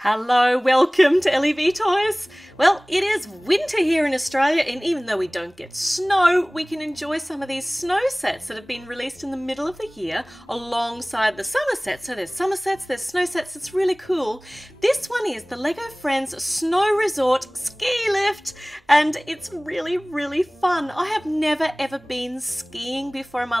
Hello, welcome to LEV Toys. Well, it is winter here in Australia, and even though we don't get snow, we can enjoy some of these snow sets that have been released in the middle of the year alongside the summer sets. So there's summer sets, there's snow sets, it's really cool. This one is the LEGO Friends Snow Resort Ski Lift, and it's really, really fun. I have never ever been skiing before in my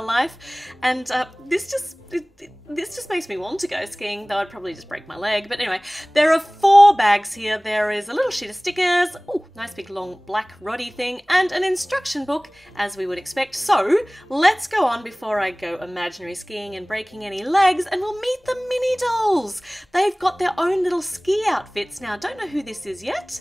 life, and uh, this just this just makes me want to go skiing, though I'd probably just break my leg. But anyway, there are four bags here. There is a little sheet of stickers, oh, nice big long black roddy thing, and an instruction book, as we would expect. So let's go on before I go imaginary skiing and breaking any legs, and we'll meet the mini dolls. They've got their own little ski outfits. Now, don't know who this is yet.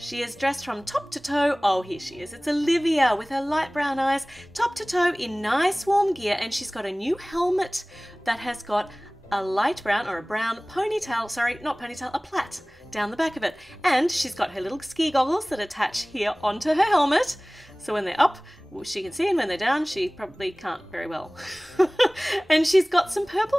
She is dressed from top to toe. Oh, here she is. It's Olivia with her light brown eyes, top to toe in nice warm gear, and she's got a new helmet that has got a light brown or a brown ponytail, sorry, not ponytail, a plait down the back of it. And she's got her little ski goggles that attach here onto her helmet. So when they're up, she can see, and when they're down, she probably can't very well. and she's got some purple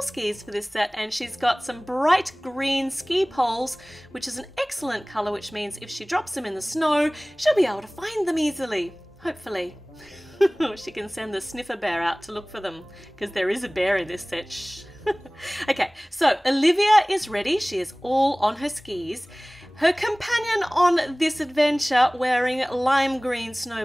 skis for this set, and she's got some bright green ski poles, which is an excellent colour, which means if she drops them in the snow, she'll be able to find them easily. Hopefully. she can send the sniffer bear out to look for them, because there is a bear in this set. Shh. okay, so Olivia is ready. She is all on her skis. Her companion on this adventure, wearing lime green snow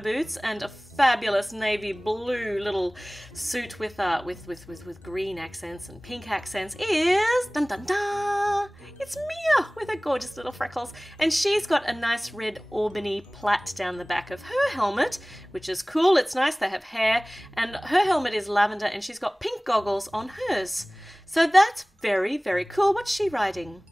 boots and a fabulous navy blue little suit with uh, with, with with with green accents and pink accents, is dun dun dun. It's Mia with her gorgeous little freckles, and she's got a nice red Albany plait down the back of her helmet, which is cool. It's nice. They have hair, and her helmet is lavender, and she's got pink goggles on hers. So that's very very cool. What's she riding?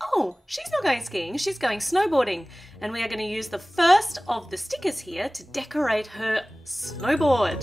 oh, she's not going skiing, she's going snowboarding. And we are going to use the first of the stickers here to decorate her snowboard.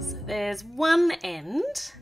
So there's one end,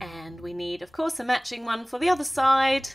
and we need, of course, a matching one for the other side.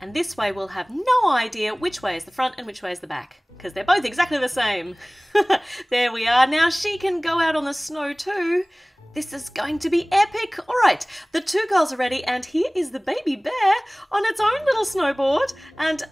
And this way we'll have no idea which way is the front and which way is the back, because they're both exactly the same. there we are. Now she can go out on the snow too. This is going to be epic. All right, the two girls are ready, and here is the baby bear on its own little snowboard, and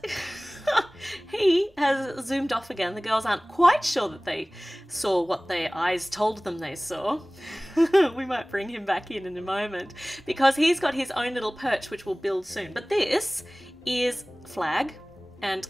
he has zoomed off again. The girls aren't quite sure that they saw what their eyes told them they saw. we might bring him back in in a moment because he's got his own little perch, which we'll build soon. But this is flag, and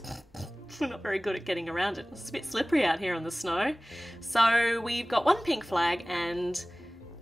we're not very good at getting around it. It's a bit slippery out here on the snow. So we've got one pink flag, and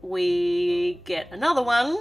we get another one.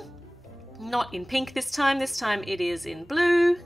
Not in pink this time, this time it is in blue.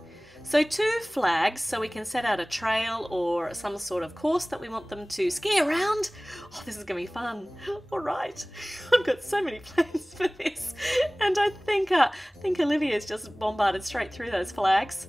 So two flags so we can set out a trail or some sort of course that we want them to ski around. Oh, this is going to be fun. All right. I've got so many plans for this. And I think, uh, I think Olivia's just bombarded straight through those flags.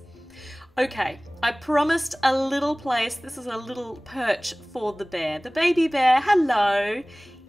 Okay, I promised a little place. This is a little perch for the bear. The baby bear, hello.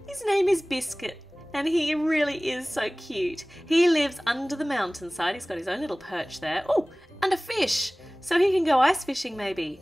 His name is Biscuit and he really is so cute. He lives under the mountainside. He's got his own little perch there. Oh, and a fish. So he can go ice fishing maybe.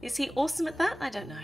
Is he awesome at that? I don't know.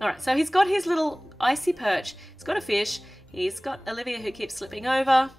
All right, so he's got his little icy perch. He's got a fish. He's got Olivia who keeps slipping over.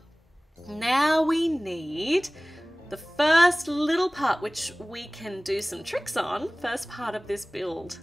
Now we need the first little part which we can do some tricks on. First part of this build.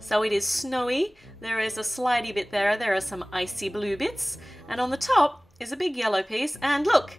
So it is snowy. There is a slidey bit there. There are some icy blue bits. And on the top is a big yellow piece. And look,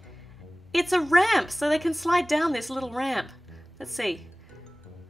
it's a ramp, so they can slide down this little ramp. Let's see.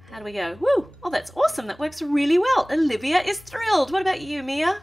How do we go? Woo! Oh, that's awesome. That works really well. Olivia is thrilled. What about you, Mia?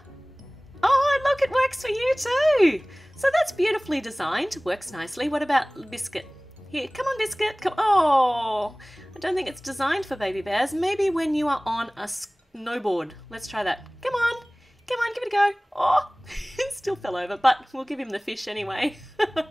Oh, look, it works for you too. So that's beautifully designed. Works nicely. What about Biscuit? Here, come on, Biscuit. Come. Oh, I don't think it's designed for baby bears. Maybe when you are on a snowboard. Let's try that. Come on. Come on, give it a go. Oh, it still fell over, but we'll give him the fish anyway. a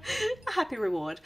happy reward.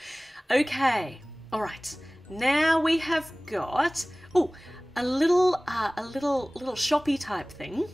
Okay, all right. Now we have got oh a little uh, a little little shoppy type thing.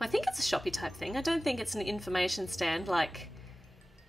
I think it's a shoppy type thing. I don't think it's an information stand like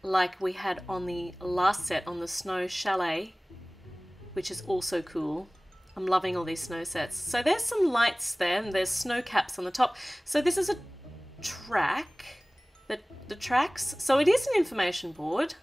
like we had on the last set on the snow chalet, which is also cool. I'm loving all these snow sets. So there's some lights there and there's snow caps on the top. So this is a track that the tracks. So it is an information board.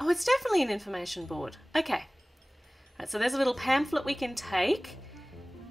Oh, it's definitely an information board. Okay. Right, so there's a little pamphlet we can take.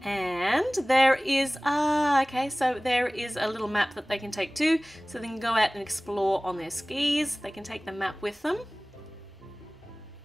And there is, ah, okay, so there is a little map that they can take too. So they can go out and explore on their skis. They can take the map with them.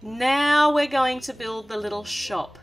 Now we're going to build the little shop.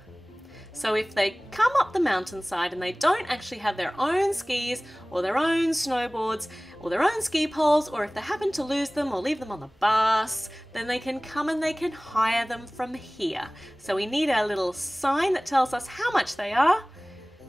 So if they come up the mountainside and they don't actually have their own skis or their own snowboards or their own ski poles, or if they happen to lose them or leave them on the bus, then they can come and they can hire them from here. So we need our little sign that tells us how much they are.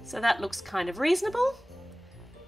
So that looks kind of reasonable.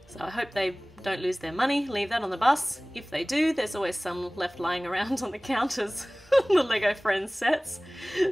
So I hope they don't lose their money, leave that on the bus. If they do, there's always some left lying around on the counters, the Lego Friends sets.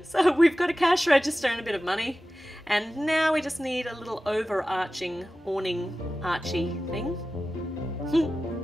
So we've got a cash register and a bit of money. And now we just need a little overarching awning archy thing.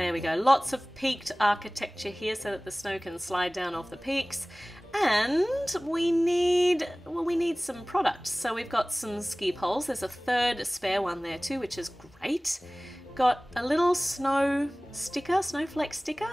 there we go. Lots of peaked architecture here so that the snow can slide down off the peaks. And we need, well, we need some products. So we've got some ski poles. There's a third spare one there too, which is great. Got a little snow sticker, snowflake sticker.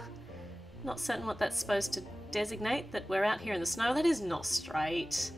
Not certain what that's supposed to designate, that we're out here in the snow. That is not straight.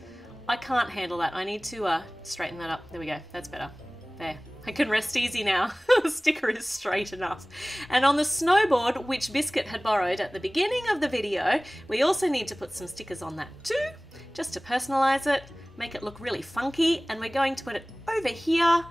I can't handle that. I need to uh, straighten that up. There we go. That's better. There. I can rest easy now. the sticker is straight enough. And on the snowboard, which Biscuit had borrowed at the beginning of the video, we also need to put some stickers on that too, just to personalize it, make it look really funky. And we're going to put it over here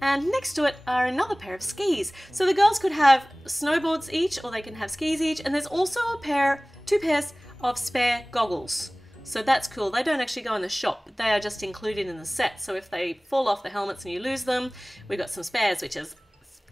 and next to it are another pair of skis. So the girls could have snowboards each or they can have skis each and there's also a pair, two pairs of spare goggles. So that's cool. They don't actually go in the shop. They are just included in the set. So if they fall off the helmets and you lose them, we've got some spares, which is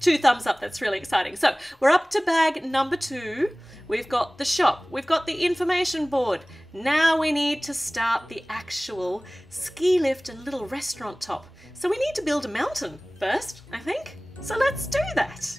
two thumbs up. That's really exciting. So we're up to bag number two. We've got the shop. We've got the information board. Now we need to start the actual ski lift and little restaurant top. So we need to build a mountain first, I think. So let's do that.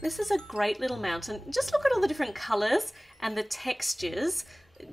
This is a great little mountain. Just look at all the different colours and the textures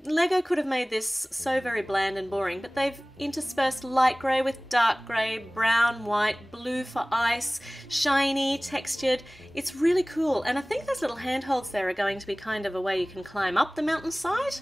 Lego could have made this so very bland and boring, but they've interspersed light grey with dark grey, brown, white, blue for ice, shiny, textured. It's really cool, and I think those little handholds there are going to be kind of a way you can climb up the mountainside.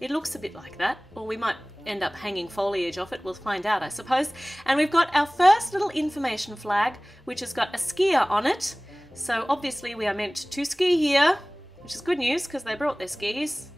It looks a bit like that, or we might end up hanging foliage off it. We'll find out, I suppose. And we've got our first little information flag, which has got a skier on it. So obviously we are meant to ski here, which is good news because they brought their skis.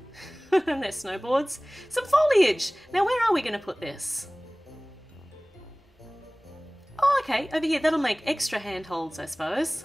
and their snowboards. Some foliage! Now where are we going to put this? Oh, okay, over here. That'll make extra handholds, I suppose.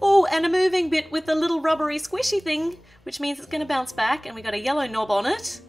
Oh, and a moving bit with the little rubbery squishy thing, which means it's going to bounce back, and we got a yellow knob on it.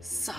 So,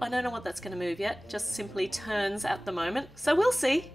I don't know what that's going to move yet, just simply turns at the moment. So we'll see.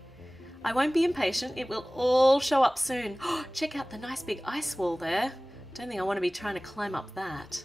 I won't be impatient, it will all show up soon. Check out the nice big ice wall there. Don't think I want to be trying to climb up that.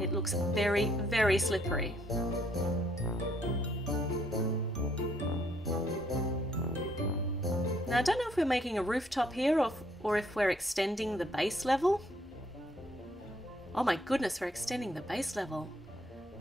It looks very, very slippery. Now I don't know if we're making a rooftop here or, or if we're extending the base level. Oh my goodness, we're extending the base level.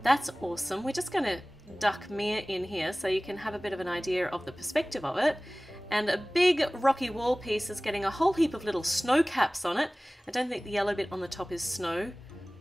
That's awesome. We're just going to duck Mia in here so you can have a bit of an idea of the perspective of it. And a big rocky wall piece is getting a whole heap of little snow caps on it. I don't think the yellow bit on the top is snow.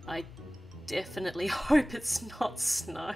I definitely hope it's not snow.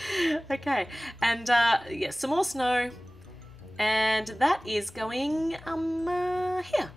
okay, and uh, yeah, some more snow. And that is going um uh, here.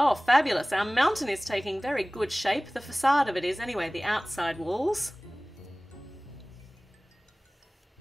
Oh, fabulous. Our mountain is taking very good shape. The facade of it is anyway, the outside walls.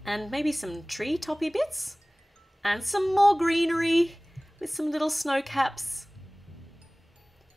And maybe some tree toppy bits. And some more greenery with some little snow caps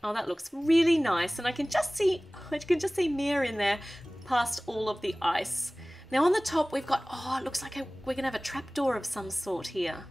Oh, that looks really nice. And I can just see, I can just see Mia in there past all of the ice. Now on the top we've got, oh, it looks like a, we're going to have a trapdoor of some sort here.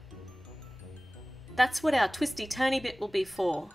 That's what our twisty turny bit will be for.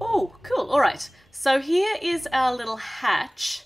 Oh, cool. All right. So here is our little hatch,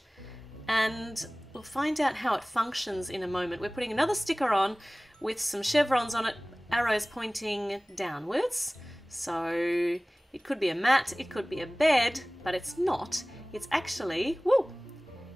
and we'll find out how it functions in a moment. We're putting another sticker on with some chevrons on it, arrows pointing downwards. So it could be a mat, it could be a bed, but it's not. It's actually, whoa,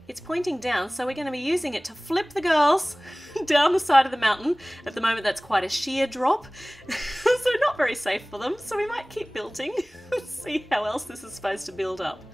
it's pointing down, so we're going to be using it to flip the girls down the side of the mountain. At the moment, that's quite a sheer drop, so not very safe for them. So we might keep building, see how else this is supposed to build up.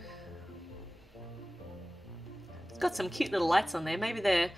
It's got some cute little lights on there. Maybe they're...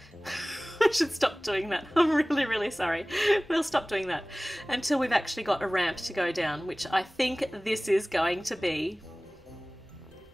I should stop doing that. I'm really, really sorry. We'll stop doing that until we've actually got a ramp to go down, which I think this is going to be.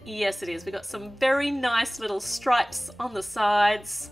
Yes, it is. We've got some very nice little stripes on the sides.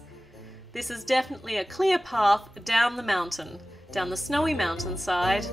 This is definitely a clear path down the mountain, down the snowy mountainside.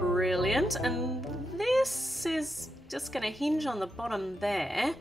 Brilliant. And this is just going to hinge on the bottom there.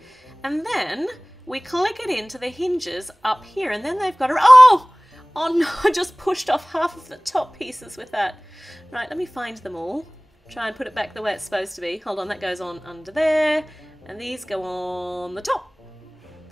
And then we click it into the hinges up here and then they've got a, oh, oh no, I just pushed off half of the top pieces with that. Right, let me find them all. Try and put it back the way it's supposed to be. Hold on, that goes on under there and these go on the top.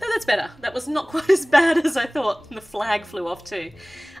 Oh, that's better. That was not quite as bad as I thought. The flag flew off too.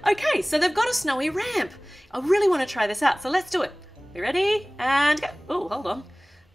Okay, so they've got a snowy ramp. I really want to try this out, so let's do it. You ready? And go. Oh, hold on.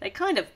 They kind of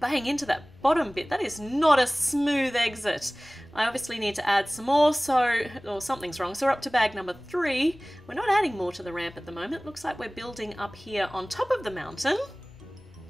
bang into that bottom bit. That is not a smooth exit. I obviously need to add some more, so, or something's wrong. So we're up to bag number three. We're not adding more to the ramp at the moment. Looks like we're building up here on top of the mountain.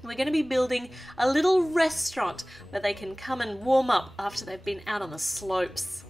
We're going to be building a little restaurant where they can come and warm up after they've been out on the slopes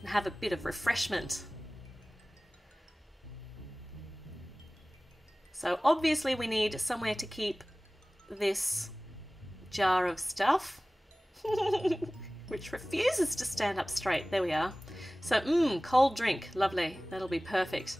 and have a bit of refreshment. So obviously we need somewhere to keep this jar of stuff, which refuses to stand up straight. There we are. So, mmm, cold drink. Lovely. That'll be perfect.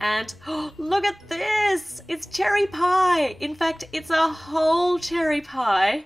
And oh, look at this! It's cherry pie! In fact, it's a whole cherry pie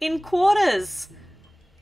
in quarters.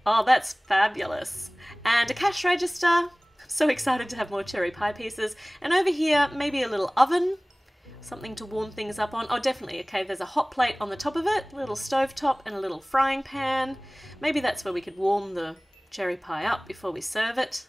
Oh, that's fabulous. And a cash register. So excited to have more cherry pie pieces. And over here, maybe a little oven something to warm things up on. Oh, definitely. Okay, there's a hot plate on the top of it, a little stove top and a little frying pan. Maybe that's where we could warm the cherry pie up before we serve it.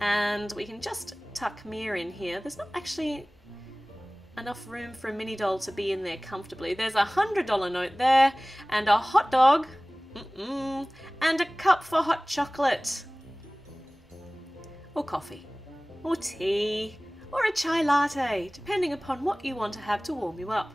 And we can just tuck Mia in here. There's not actually enough room for a mini doll to be in there comfortably. There's a hundred dollar note there and a hot dog mm -mm, and a cup for hot chocolate or coffee or tea or a chai latte, depending upon what you want to have to warm you up.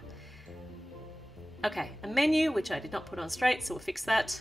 Okay, a menu, which I did not put on straight, so we'll fix that.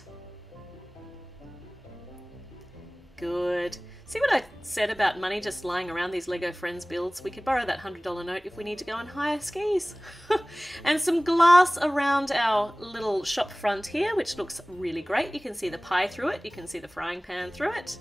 Good. See what I said about money just lying around these LEGO Friends builds? We could borrow that $100 note if we need to go on hire skis. and some glass around our little shop front here, which looks really great. You can see the pie through it, you can see the frying pan through it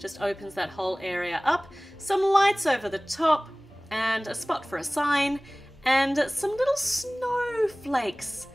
just opens that whole area up. Some lights over the top and a spot for a sign and some little snowflakes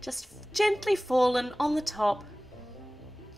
just gently fallen on the top,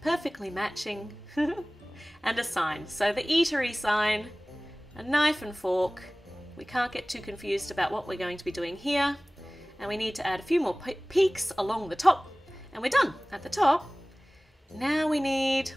perfectly matching, and a sign. So the eatery sign, a knife and fork. We can't get too confused about what we're going to be doing here. And we need to add a few more peaks along the top. And we're done at the top. Now we need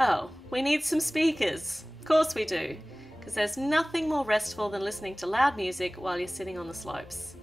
Oh, we need some speakers. Of course we do, because there's nothing more restful than listening to loud music while you're sitting on the slopes.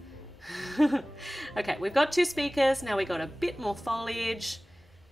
okay, we've got two speakers, now we've got a bit more foliage,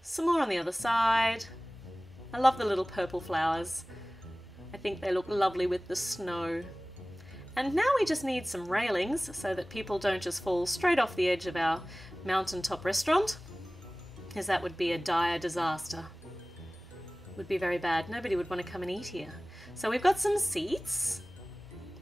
some more on the other side. I love the little purple flowers. I think they look lovely with the snow. And now we just need some railings so that people don't just fall straight off the edge of our mountaintop restaurant, because that would be a dire disaster would be very bad. Nobody would want to come and eat here. So we've got some seats,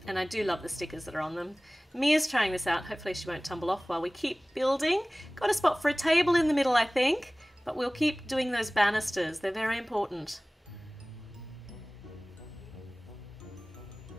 and I do love the stickers that are on them. Mia's trying this out. Hopefully she won't tumble off while we keep building. Got a spot for a table in the middle, I think, but we'll keep doing those banisters. They're very important.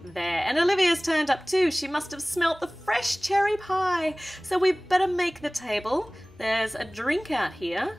There, and Olivia's turned up too. She must have smelt the fresh cherry pie. So we better make the table. There's a drink out here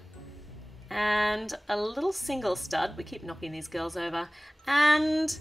and a little single stud. We keep knocking these girls over. And,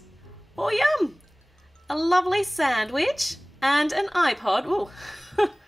oh yum, a lovely sandwich and an iPod. Ooh.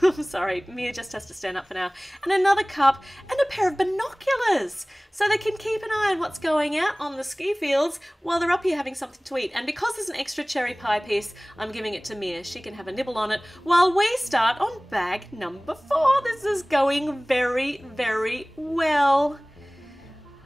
I'm sorry, Mia just has to stand up for now. And another cup and a pair of binoculars so they can keep an eye on what's going out on the ski fields while they're up here having something to eat. And because there's an extra cherry pie piece, I'm giving it to Mia. She can have a nibble on it while we start on bag number four. This is going very, very well.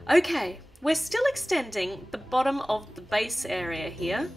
Okay, we're still extending the bottom of the base area here.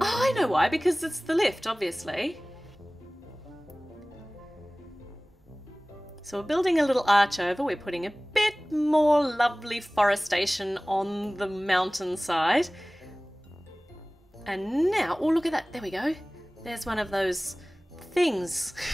Oh, I know why, because it's the lift, obviously. So we're building a little arch over, we're putting a bit more lovely forestation on the mountainside. And now, oh look at that, there we go. There's one of those things.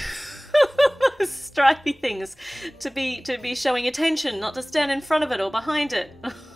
stripy things to be to be showing attention, not to stand in front of it or behind it.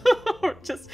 Just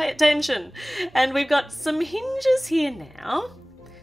pay attention. And we've got some hinges here now.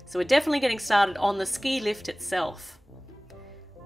So we're definitely getting started on the ski lift itself.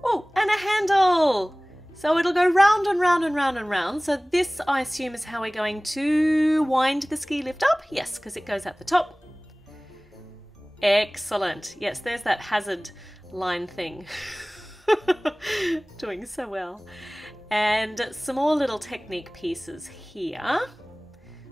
Oh, and a handle! So it'll go round and round and round and round. So this, I assume, is how we're going to wind the ski lift up. Yes, because it goes at the top. Excellent. Yes, there's that hazard line thing. Doing so well. And some more little Technic pieces here.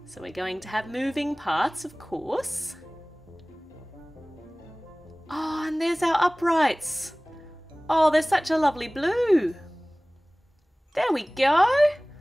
So we're going to have moving parts, of course. Oh, and there's our uprights. Oh, they're such a lovely blue. There we go.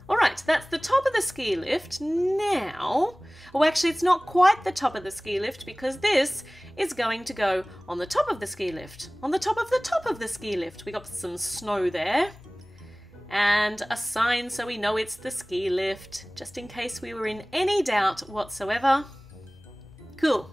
All right, that's the top of the ski lift. Now, oh, actually, it's not quite the top of the ski lift because this is going to go on the top of the ski lift. On the top of the top of the ski lift. We got some snow there and a sign so we know it's the ski lift, just in case we were in any doubt whatsoever. Cool,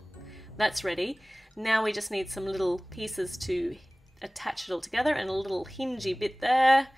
that's ready. Now we just need some little pieces to attach it all together and a little hingy bit there,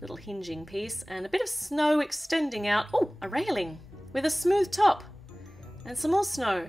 little hinging piece, and a bit of snow extending out. Oh, a railing with a smooth top and some more snow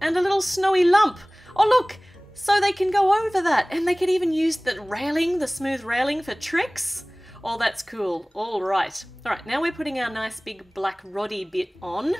and a little snowy lump. Oh, look, so they can go over that and they could even use the railing, the smooth railing for tricks. Oh, that's cool. All right. All right, now we're putting our nice big black roddy bit on.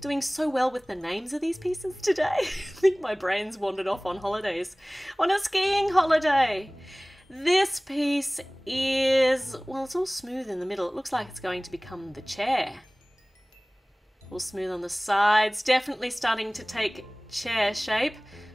Doing so well with the names of these pieces today. I think my brain's wandered off on holidays. On a skiing holiday. This piece is, well, it's all smooth in the middle. It looks like it's going to become the chair. All smooth on the sides, definitely starting to take chair shape.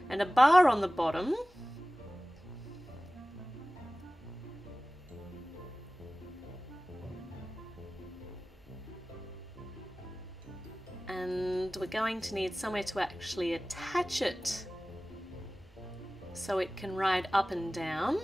And a bar on the bottom. And we're going to need somewhere to actually attach it so it can ride up and down.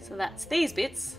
So that's these bits.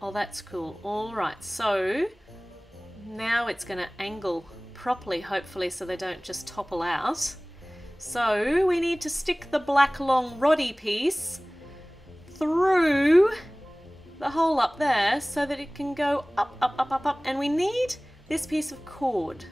Oh, that's cool. All right, so now it's going to angle properly, hopefully, so they don't just topple out. So we need to stick the black long roddy piece through the hole up there so that it can go up, up, up, up, up. And we need this piece of cord.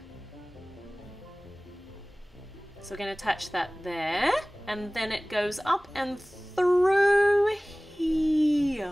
So we're going to attach that there. And then it goes up and through here.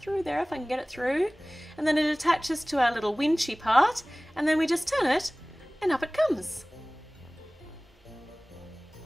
Through there, if I can get it through. And then it attaches to our little winchy part. And then we just turn it and up it comes.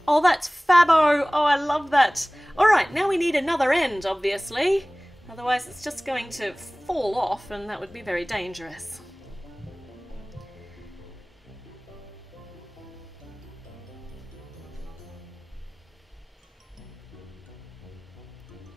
Oh, that's fabo. Oh, I love that. All right, now we need another end, obviously. Otherwise it's just going to fall off and that would be very dangerous.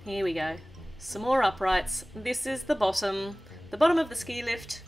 Here we go. Some more uprights. This is the bottom. The bottom of the ski lift.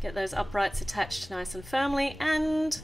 Get those uprights attached nice and firmly and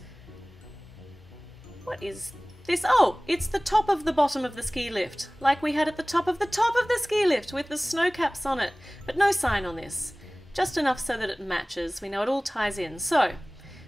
what is this? Oh, it's the top of the bottom of the ski lift, like we had at the top of the top of the ski lift with the snow caps on it, but no sign on this. Just enough so that it matches. We know it all ties in. So,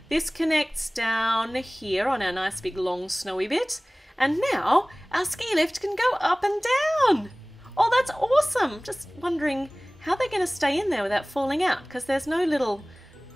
this connects down here on our nice big long snowy bit, and now our ski lift can go up and down. Oh, that's awesome. Just wondering How they're going to stay in there without falling out? Because there's no little...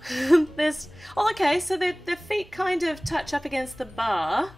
there's... Oh, okay, so their, their feet kind of touch up against the bar.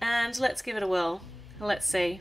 And let's give it a whirl. Let's see.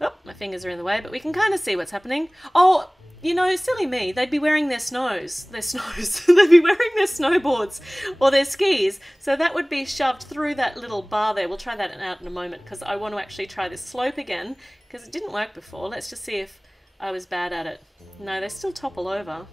Oh, my fingers are in the way, but we can kind of see what's happening. Oh, you know, silly me, they'd be wearing their snows, their snows, they'd be wearing their snowboards or their skis. So that would be shoved through that little bar there. We'll try that out in a moment because I want to actually try this slope again because it didn't work before. Let's just see if I was bad at it. No, they still topple over.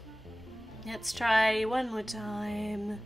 Let's try one more time.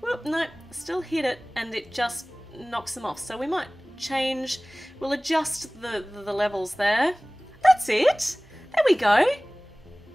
Whoop, no, still hit it and it just knocks them off. So we might change, we'll adjust the, the, the levels there. That's it. There we go.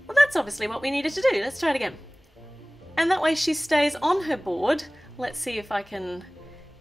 Well, that's obviously what we needed to do. Let's try it again. And that way she stays on her board. Let's see if I can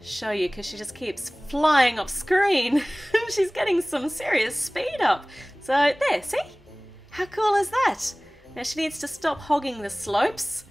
show you because she just keeps flying off screen. She's getting some serious speed up. So there, see? How cool is that? Now she needs to stop hogging the slopes.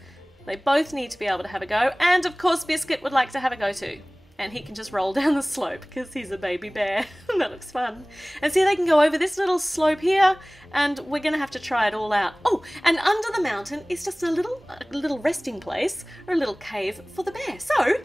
They both need to be able to have a go. And of course Biscuit would like to have a go too and he can just roll down the slope because he's a baby bear. that looks fun. And see, they can go over this little slope here, and we're going to have to try it all out. Oh, and under the mountain is just a little, a little resting place, or a little cave for the bear. So,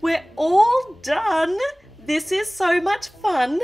we're all done. This is so much fun.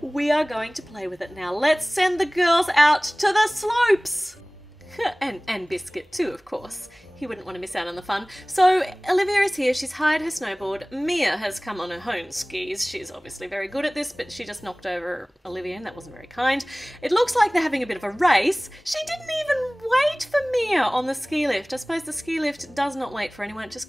We are going to play with it now. Let's send the girls out to the slopes. and, and Biscuit too, of course he wouldn't want to miss out on the fun. So Olivia is here, she's hired her snowboard. Mia has come on her own skis. She's obviously very good at this, but she just knocked over Olivia and that wasn't very kind. It looks like they're having a bit of a race. She didn't even wait for Mia on the ski lift. I suppose the ski lift does not wait for anyone, it just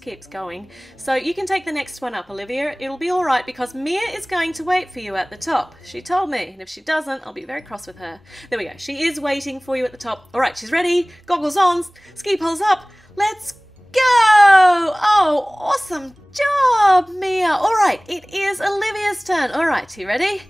keeps going. So you can take the next one up, Olivia. It'll be alright because Mia is going to wait for you at the top. She told me, and if she doesn't, I'll be very cross with her. There we go. She is waiting for you at the top. Alright, she's ready. Goggles on, ski poles up. Let's go! Oh, awesome job, Mia. All right, it is Olivia's turn. All right, you ready?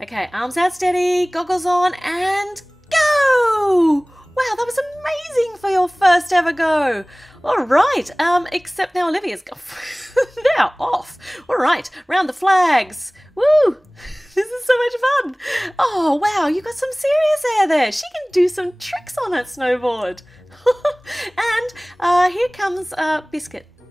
Okay, arms out steady, goggles on, and go! Wow, that was amazing for your first ever go. All right, um, except now Olivia's. They're off. All right, round the flags. Woo! This is so much fun. Oh, wow, you got some serious air there. She can do some tricks on that snowboard. and uh, here comes uh, Biscuit.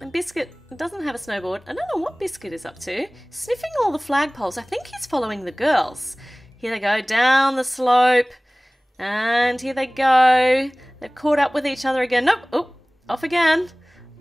And Biscuit doesn't have a snowboard. I don't know what Biscuit is up to. Sniffing all the flagpoles. I think he's following the girls. Here they go, down the slope. And here they go. They've caught up with each other again. Nope. Oh, off again.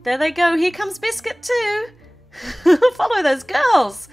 There they go. Here comes Biscuit too. Follow those girls.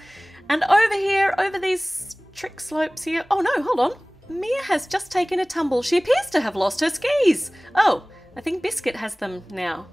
And over here, over these trick slopes here. Oh no, hold on. Mia has just taken a tumble. She appears to have lost her skis. Oh, I think Biscuit has them now.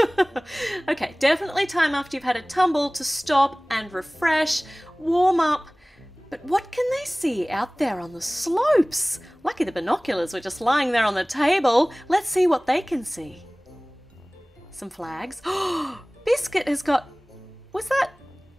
okay, definitely time after you've had a tumble to stop and refresh, warm up. But what can they see out there on the slopes? Lucky the binoculars were just lying there on the table. Let's see what they can see. Some flags. Biscuit has got... Was that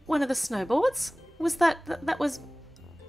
one of the snowboards? Was that... That, that was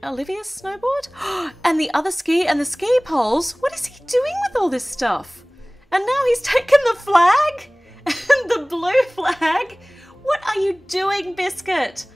Olivia's snowboard? and the other ski and the ski poles? What is he doing with all this stuff? And now he's taken the flag? And the blue flag? What are you doing, Biscuit?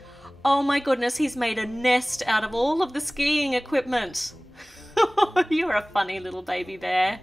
Oh my goodness, he's made a nest out of all of the skiing equipment. You're a funny little baby bear.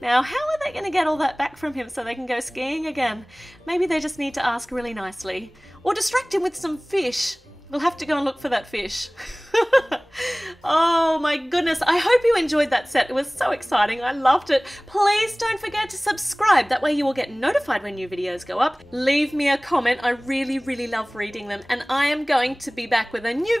Now, how are they going to get all that back from him so they can go skiing again? Maybe they just need to ask really nicely. Or distract him with some fish. We'll have to go and look for that fish. oh my goodness. I hope you enjoyed that set. It was so exciting. I loved it. Please don't forget to subscribe. That way you will get notified when new videos go up. Leave me a comment. I really, really love reading them. And I am going to be back with a new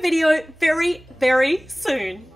video very, very soon.